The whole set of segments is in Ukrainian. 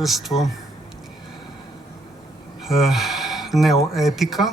товариство е, Неоепіка,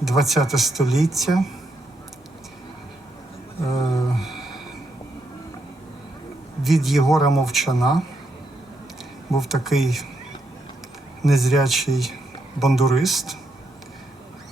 20 століття. Е, Від Єгора Мовчана був такий незрячий бандурист,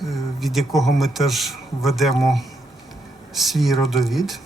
е, від якого ми теж ведемо свій родовід.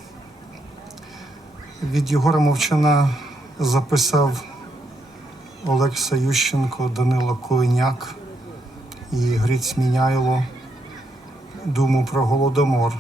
Від Єгора Мовчана записав Олекса Ющенко, Данило Кулиняк і Гриць Міняйло думу про Голодомор.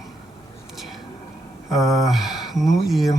Е, ну і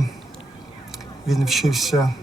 він вчився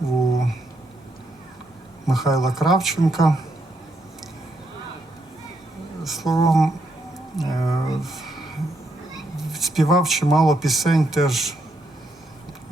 у Михайла Кравченка. Словом, е, співав чимало пісень теж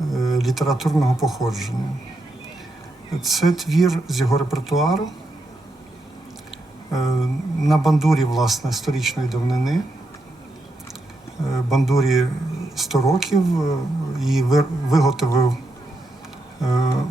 е, літературного походження. Це твір з його репертуару е, на бандурі, власне, сторічної давнини. Е, Бандурі 100 років е, її виготовив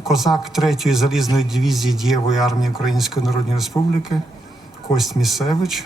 козак 3-ї залізної дивізії дієвої армії Української Народної Республіки Кость Місевич,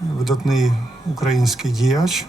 видатний український діяч,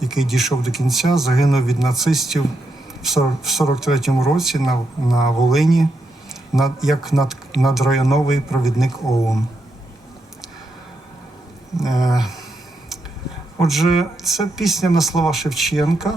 який дійшов до кінця, загинув від нацистів в 40 43-му році на, на Волині над, як над, надрайоновий провідник ОУН. Е, отже, це пісня на слова Шевченка,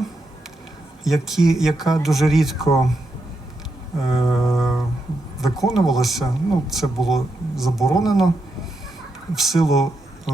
які, яка дуже рідко е, виконувалася. Ну, це було заборонено в силу е,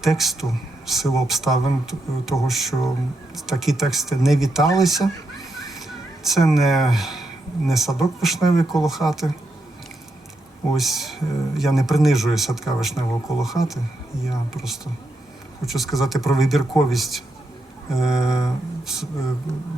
тексту, силу обставин того, що такі тексти не віталися. Це не, не садок вишневий коло хати. Ось е, я не принижую садка вишневого коло хати. Я просто хочу сказати про вибірковість, е, е,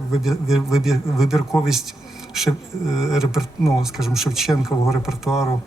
вибір, вибір- вибір- вибірковість ну, скажімо, Шевченкового репертуару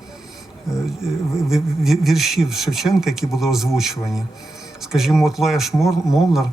ві- ві- віршів Шевченка, які були озвучувані. Скажімо, от Лояш Мор-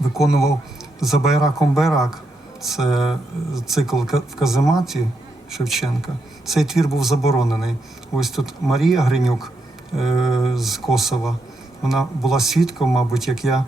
виконував за байраком байрак. Це е, цикл в казематі Шевченка. Цей твір був заборонений. Ось тут Марія Гринюк е, з Косова. Вона була свідком, мабуть, як я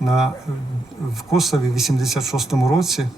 на, в Косові в 86-му році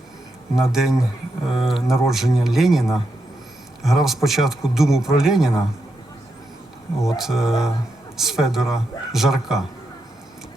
на день е, народження Леніна грав спочатку Думу про Леніна от, е, з Федора Жарка.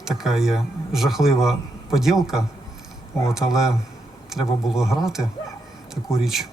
Така є жахлива поділка, от, але треба було грати таку річ.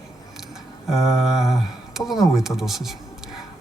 Е, талановита досить.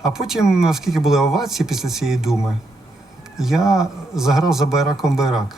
А потім, оскільки були овації після цієї думи, я заграв за Байраком Байрак.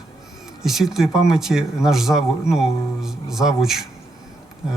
І світлої пам'яті наш заву, ну, завуч е,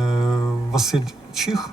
Василь Чіх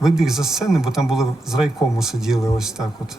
вибіг за сцени, бо там були з райкому сиділи ось так от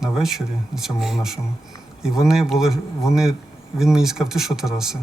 на вечорі, на цьому нашому. І вони були, вони, він мені сказав, ти що, Тарасе,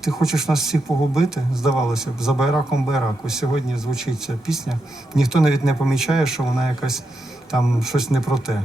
ти хочеш нас всіх погубити? Здавалося б, за байраком байрак. Ось сьогодні звучить ця пісня. Ніхто навіть не помічає, що вона якась там щось не про те.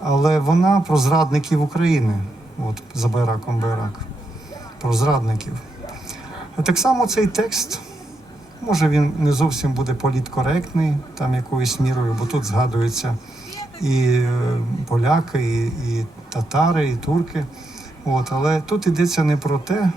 Але вона про зрадників України, от за байраком байрак. Про зрадників. Так само цей текст, може він не зовсім буде політкоректний, там якоюсь мірою, бо тут згадуються і е, поляки, і, і татари, і турки. От, але тут йдеться не про те, е,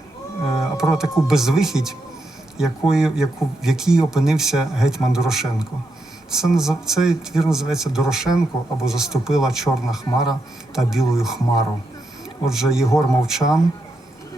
а про таку безвихідь, якою, яку, в якій опинився гетьман Дорошенко. Це, цей твір називається Дорошенко або Заступила Чорна Хмара та Білою Хмару. Отже, Єгор Мовчан,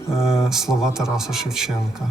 е, слова Тараса Шевченка.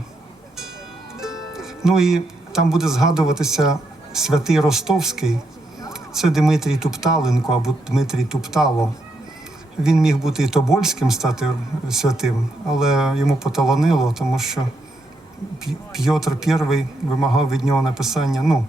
Ну і там буде згадуватися святий Ростовський. Це Дмитрій Тупталенко або Дмитрій Туптало. Він міг бути і Тобольським стати святим, але йому поталанило, тому що П'єтр І вимагав від нього написання. Ну,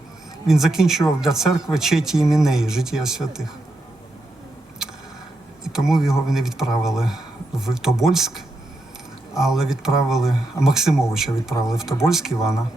він закінчував для церкви Четі імінеї, життя святих. І тому його вони відправили в Тобольськ, але відправили, а Максимовича відправили в Тобольськ Івана,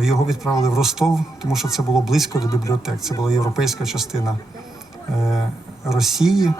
його відправили в Ростов, тому що це було близько до бібліотек. Це була європейська частина е, Росії.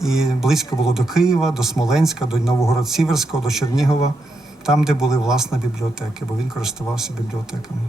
І близько було до Києва, до Смоленська, до Новогород-Сіверського, до Чернігова. там, де були власне бібліотеки, бо він користувався бібліотеками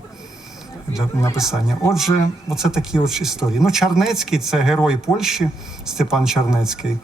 для написання. Отже, оце такі от історії. Ну, Чарнецький це герой Польщі, Степан Чарнецький,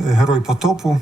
е, герой потопу,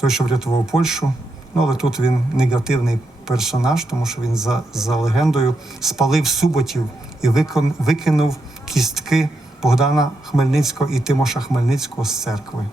той, що врятував Польщу. Ну, але тут він негативний персонаж, тому що він за, за легендою спалив суботів і викон, викинув кістки Богдана Хмельницького і Тимоша Хмельницького з церкви.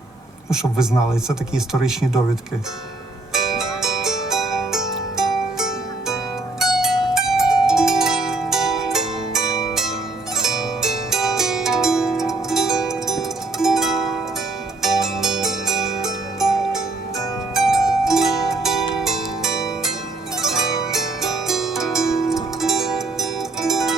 Ну, щоб ви знали, це такі історичні довідки.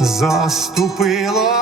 Заступила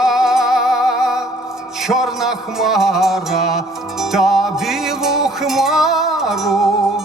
чорна хмара та білу хмару.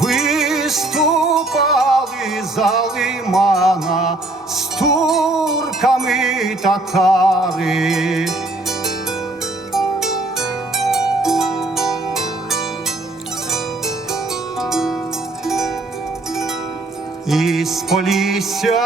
Виступали за лимана з турками татари. Із Полісся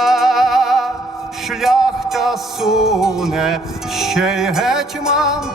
шляхта суне, ще й гетьман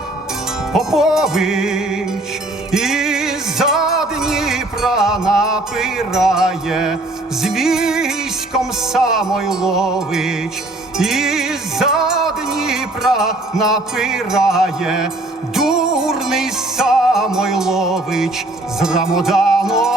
Попович, із-за Дніпра напирає, з військом Самойлович, із-за Дніпра напирає, дурний Самойлович з Рамоданом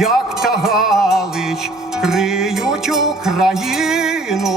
як та Галич криють Україну,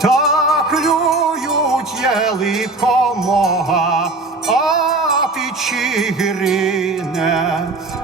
та клюють єликомога, а ти Чигирине,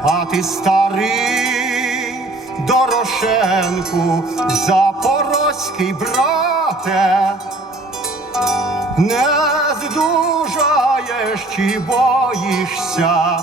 а ти старий Дорошенку, запорозький брате. Не здужаєш чи боїшся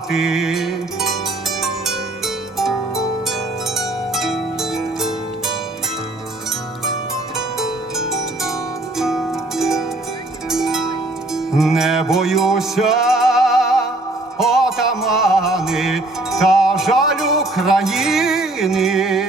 стати. Не боюся, отамани, та жаль України.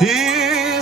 І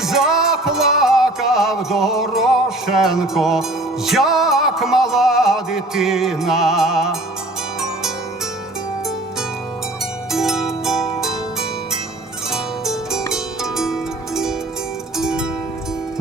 заплакав Дорошенко, як мала дитина.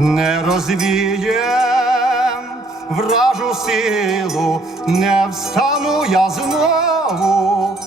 Не розвієм вражу силу, не встану я знову.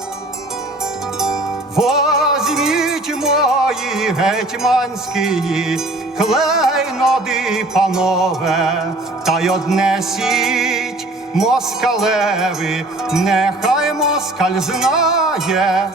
Возьміть мої гетьманські клейноди, панове, та й однесіть москалеві, нехай москаль знає,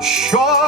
що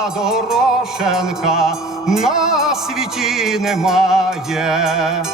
гетьмана Дорошенка на світі немає.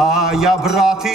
А я, брати,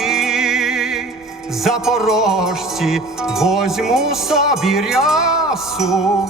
запорожці, возьму собі рясу,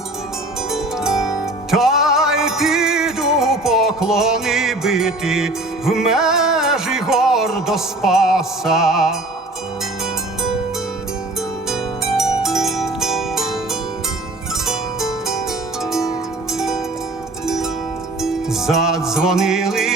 та й піду поклони бити в межі гор до Спаса. Задзвонили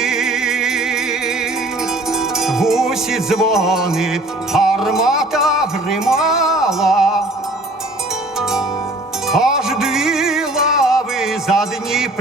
гусі дзвони, гармата гримала,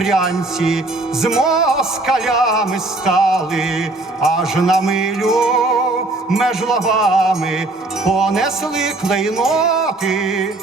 дніпрянці з москалями стали, аж на милю меж лавами понесли клейноти.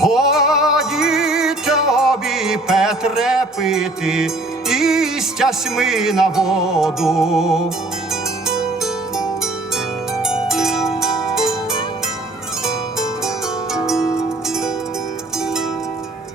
Годі тобі, Петре, пити і з тясьми на воду.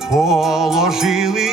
Положили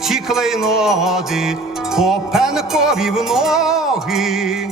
ті клейноди Попенкові в ноги.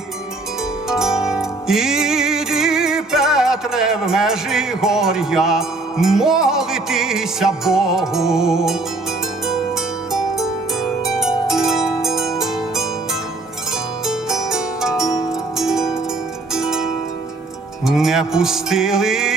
Іди, Петре, в межі горя молитися Богу. Не пустили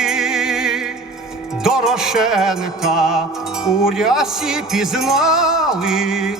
Дорошенка, у рясі пізнали,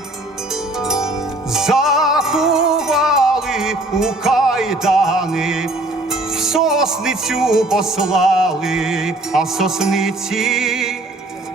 заховали у кайдани, в сосницю послали, а в сосниці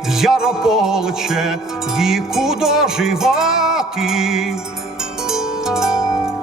Ярополче віку доживати.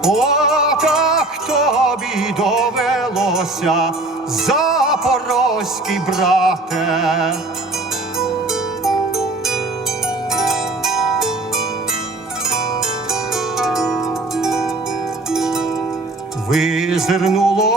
Отак тобі довелося, запорозький брате. Визирнуло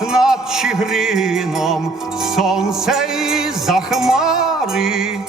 над Чигирином сонце із-за хмари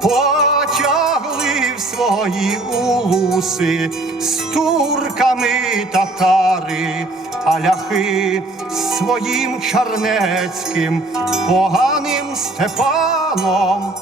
потягли в свої улуси з турками татари, а ляхи своїм чарнецьким поганим Степаном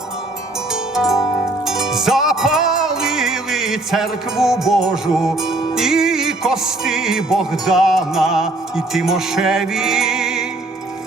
запалили церкву Божу і кости Богдана і Тимошеві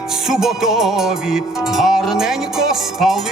суботові гарненько спалили.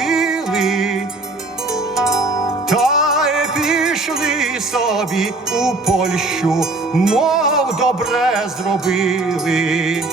Собі у Польщу, мов добре зробили.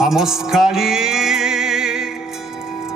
А москалі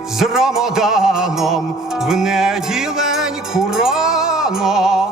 з Ромоданом в неділеньку рано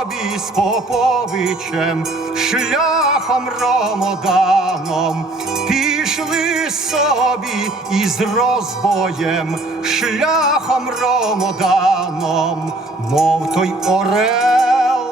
собі з Поповичем шляхом Ромоданом, пішли собі із розбоєм шляхом Ромоданом, мов той орел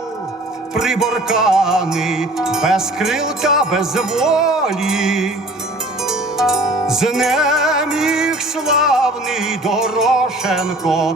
приборканий, без крил та без волі. Знеміг славний Дорошенко,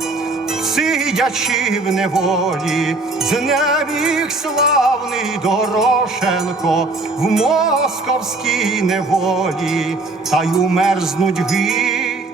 сидячи в неволі, знеміг славний Дорошенко в московській неволі, та й умерзнуть ги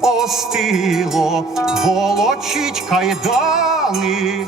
остило, волочить кайдани.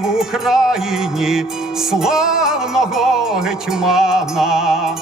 В Україні славного гетьмана.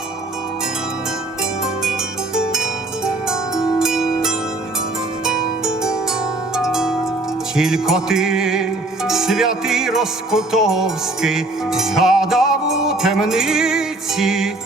Тільки ти, святий Роскотовський, згадав у темниці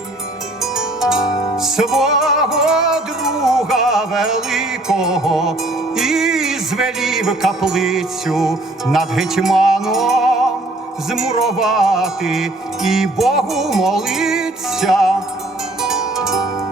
свого друга великого і звелів каплицю над гетьманом змурувати і Богу молиться.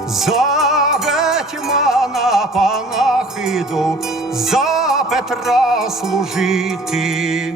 За гетьмана панахиду, за Петра служити.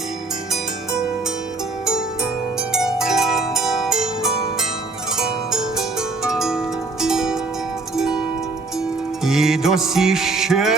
І досі ще,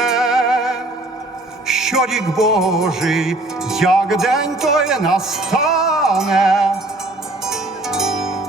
що рік Божий, як день той настане,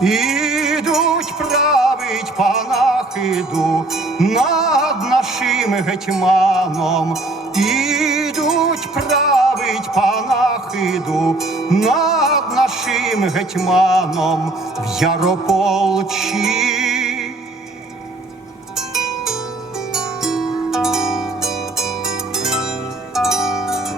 ідуть править панахиду над нашим гетьманом, ідуть править панахиду над нашим гетьманом в Ярополчі.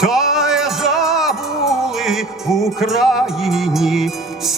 Та забули в Україні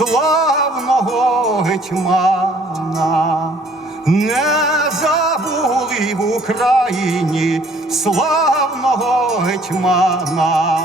славного гетьмана, не забули в Україні славного гетьмана.